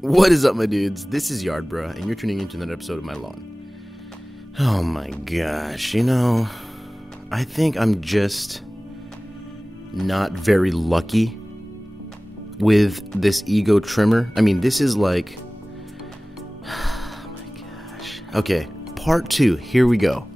What is up, my dudes? This is YardBrah, and you're tuning into another episode of My Lawn. Oh my gosh, you know, I think I'm just not very lucky with this ego trimmer. I mean, this is like. Oh my gosh. Okay, part two. Here we go.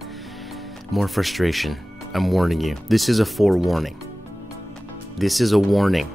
More frustration. I'm warning you. This is a forewarning. This is a warning.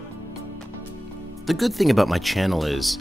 The good thing about my channel is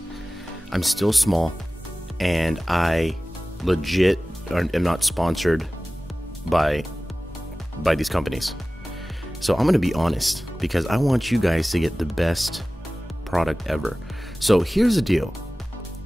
I'm still small and I legit am not sponsored by by these companies. So I'm going to be honest because I want you guys to get the best product ever. So here's the deal.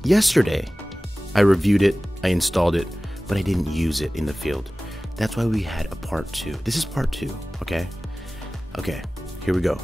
Yesterday, I reviewed it, I installed it, but I didn't use it in the field. That's why we had a part 2. This is part 2, okay? Okay, here we go.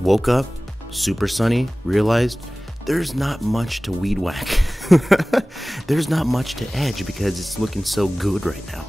Woke up, super sunny, realized there's not much to weed whack. there's not much to edge because it's looking so good right now.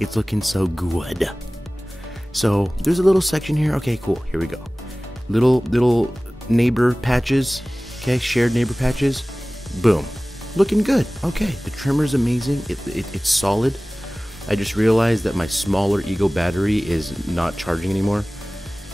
It's looking so good. So there's a little section here. Okay, cool. Here we go. Little little neighbor patches. Okay, shared neighbor patches. Boom. Looking good. Okay, the trimmer's amazing. It, it, it's solid. I just realized that my smaller Ego battery is not charging anymore.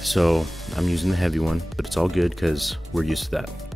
So I'm using the heavy one, but it's all good because we're used to that.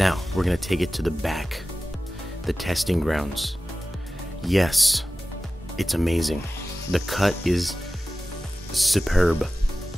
Now, we're going to take it to the back, the testing grounds. Yes, it's amazing. The cut is superb.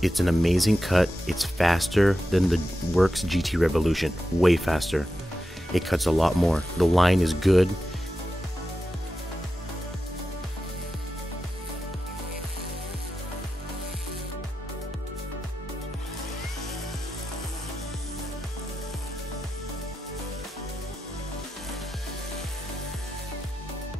It's an amazing cut. It's faster than the Worx GT Revolution, way faster. It cuts a lot more. The line is good.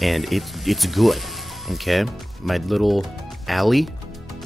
And it's it's good. Okay, my little alley,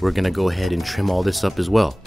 we're gonna go ahead and trim all this up as well.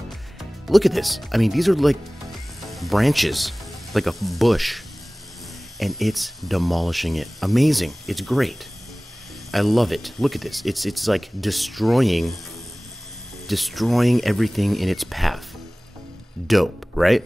Look at this. I mean, these are like branches, like a bush, and it's demolishing it. Amazing. It's great. I love it. Look at this. It's it's like destroying destroying everything in its path. Dope, right?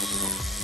Mm-hmm.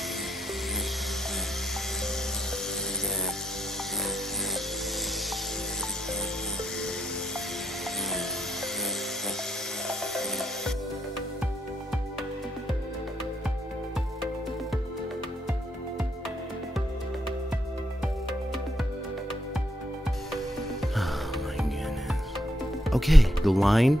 Okay, the line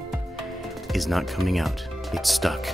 is not coming out. It's stuck.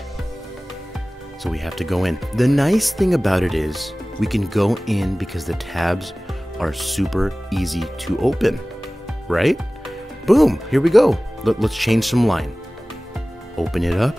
So we have to go in. The nice thing about it is we can go in because the tabs are super easy to open, right? Boom, here we go. Let, us change some line. Open it up.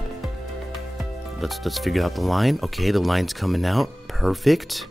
Let's let's figure out the line. Okay, the line's coming out. Perfect.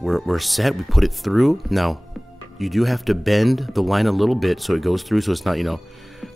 We're, we're set. We put it through. Now, you do have to bend the line a little bit so it goes through so it's not, you know,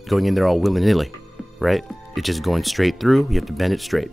going in there all willy-nilly, right? It's just going straight through. You have to bend it straight.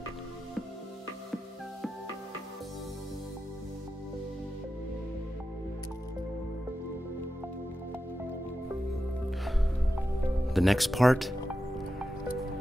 The next part,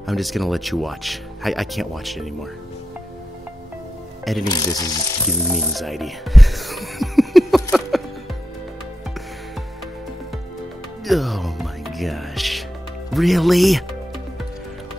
I'm just gonna let you watch. I, I can't watch it anymore. Editing this is giving me anxiety. Really?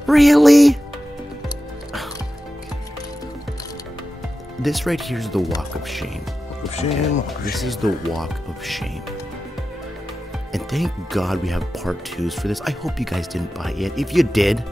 Really? This right here is the walk of shame. Walk of shame. Okay. This is the walk of shame. And thank God we have part twos for this. I hope you guys didn't buy it. If you did,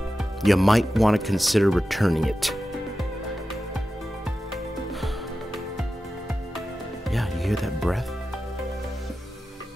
you might want to consider returning it. Yeah, you hear that breath?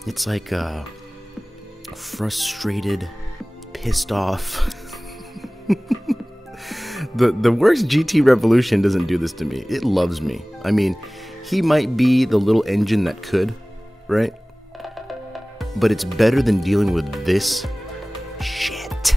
It's like uh, a frustrated, pissed off. the the worst GT Revolution doesn't do this to me. It loves me. I mean, he might be the little engine that could, right? but it's better than dealing with this shit.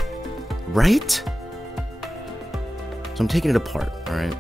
Right? So I'm taking it apart, all right?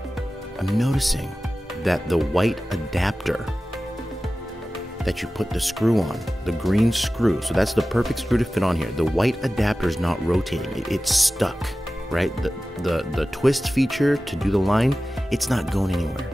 I'm noticing that the white adapter that you put the screw on, the green screw, so that's the perfect screw to fit on here. The white adapter is not rotating, it, it's stuck, right? The, the, the twist feature to do the line, it's not going anywhere.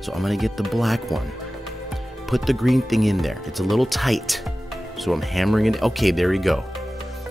So I'm gonna get the black one, put the green thing in there. It's a little tight, so I'm hammering it. Okay, there we go.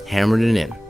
Hammering it in.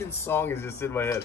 Freaking song is just in my head.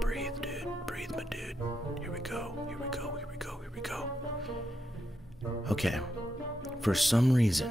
breathe, dude. Breathe, my dude. Here we go. Here we go. Here we go. Here we go. Okay. For some reason,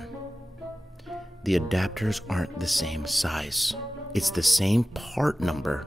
the adapters aren't the same size. It's the same part number,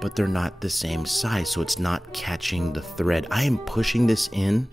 but they're not the same size, so it's not catching the thread. I am pushing this in,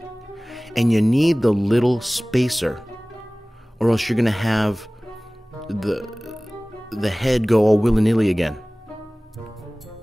and you need the little spacer, or else you're gonna have the the head go all willy nilly again.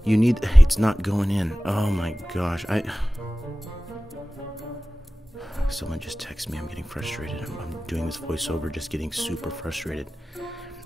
You need. It's not going in. Oh my gosh. I. Someone just text me. I'm getting frustrated. I'm, I'm doing this voiceover, just getting super frustrated.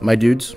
My dudes,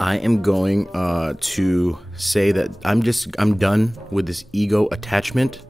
I am going uh, to say that I'm just I'm done with this ego attachment.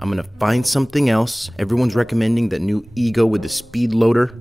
I'm gonna find something else. Everyone's recommending that new ego with the speed loader,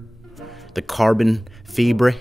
the carbon fiber,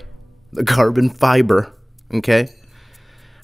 the carbon fiber. Okay,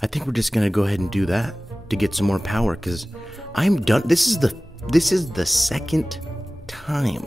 I think we're just gonna go ahead and do that to get some more power because I'm done. This is the this is the second time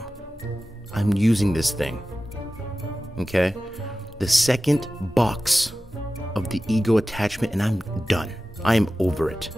I'm using this thing. Okay, the second box of the ego attachment, and I'm done. I am over it.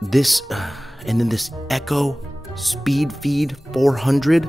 This, uh, and then this Echo Speed Feed 400.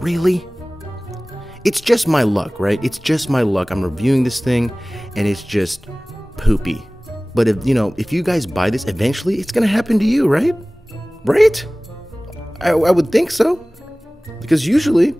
Really? it's just my luck, right? It's just my luck. I'm reviewing this thing and it's just poopy. But if you know, if you guys buy this, eventually it's gonna happen to you, right? Right? I, I would think so. Because usually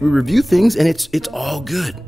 we review things and it's it's all good.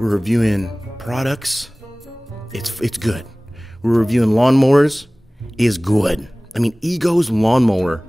We're reviewing products, it's it's good. We're reviewing lawnmowers, is good. I mean, Ego's lawnmower.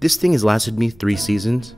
This thing has lasted me three seasons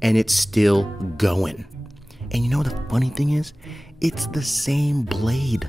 and it's still going. And you know what the funny thing is? It's the same blade.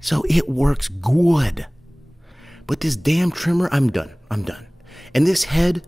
So it works good. But this damn trimmer, I'm done. I'm done. And this head,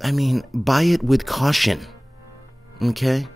I mean, buy it with caution. Okay?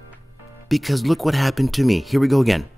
Because look what happened to me. Here we go again.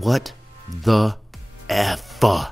What the F? Okay.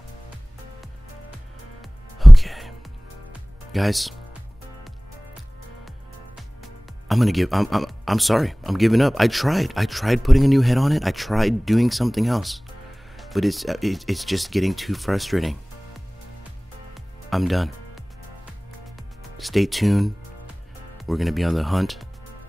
Guys, I'm gonna give. I'm, I'm. I'm sorry. I'm giving up. I tried. I tried putting a new head on it. I tried doing something else, but it's uh, it, it's just getting too frustrating. I'm done. Stay tuned. We're gonna be on the hunt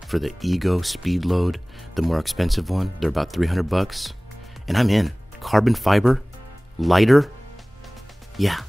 for the Ego Speed Load, the more expensive one. They're about 300 bucks, and I'm in. Carbon fiber, lighter. Yeah,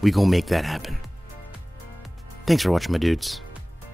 we gonna make that happen. Thanks for watching, my dudes.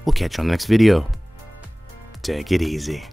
We'll catch you on the next video. Take it easy.